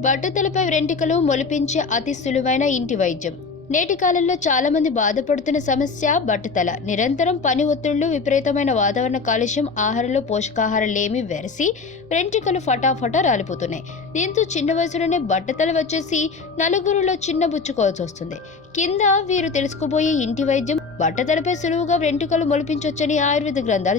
బట్టతలపై వెంట్రుకలు మొలిపించే అతి సులువైన ఇంటి వైద్యం. నేటి కాలంలో చాలా మంది బాధపడుతున్న సమస్య బట్టతల. నిరంతరం పని ఒత్తిళ్ళు విపరీతమైన వాతావరణ కాలుష్యం ఆహారంలో పోషకాహారం లేమి వెరసి వెంట్రుకలు ఫటాఫటా రాలిపోతున్నాయి. దీంతో చిన్న వయసులోనే బట్టతల వచ్చేసి నలుగురిలో చిన్న బుచ్చుకోవాల్సి వస్తుంది. కింద వీరు తెలుసుకోబోయే ఇంటి వైద్యం బట్టతలపై సులువుగా వెంట్రుకలు మొలిపించవచ్చని ఆయుర్వేద గ్రంథాలు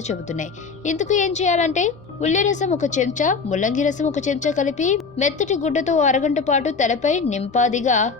చెబుతున్నాయి. ఇందుకు ఏం చేయాలంటే ఉల్లి రసం ఒక చెంచా ముల్లంగి రసం ఒక చెంచా కలిపి మెత్తటి గుడ్డతో అరగంట పాటు తలపై నింపాదిగా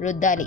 రుద్దాలి.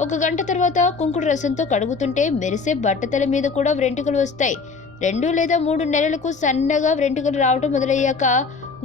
ఒక గంట తర్వాత కుంకుడు రసంతో కడుగుతుంటే మెరిసే బట్టతల మీద కూడా వెంట్రుకలు వస్తాయి. రెండు లేదా మూడు నెలలకు సన్నగా వెంట్రుకలు రావటం మొదలయ్యాక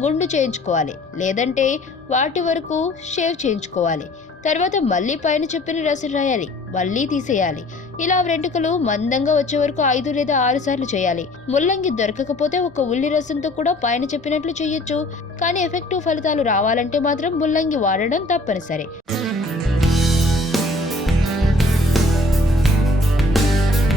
గుండు చేయించుకోవాలి. లేదంటే వాటి వరకు షేవ్ చేయించుకోవాలి. తర్వాత మళ్ళీ పైన చెప్పిన రసం రాయాలి. మళ్ళీ తీసేయాలి. ఇలా వెంట్రుకలు మందంగా వచ్చే వరకు ఐదు లేదా ఆరు సార్లు చేయాలి. ముల్లంగి దొరకకపోతే ఒక ఉల్లి రసంతో కూడా పైన చెప్పినట్లు చేయొచ్చు. కానీ ఎఫెక్టివ్ ఫలితాలు రావాలంటే మాత్రం ముల్లంగి వాడడం తప్పనిసరి.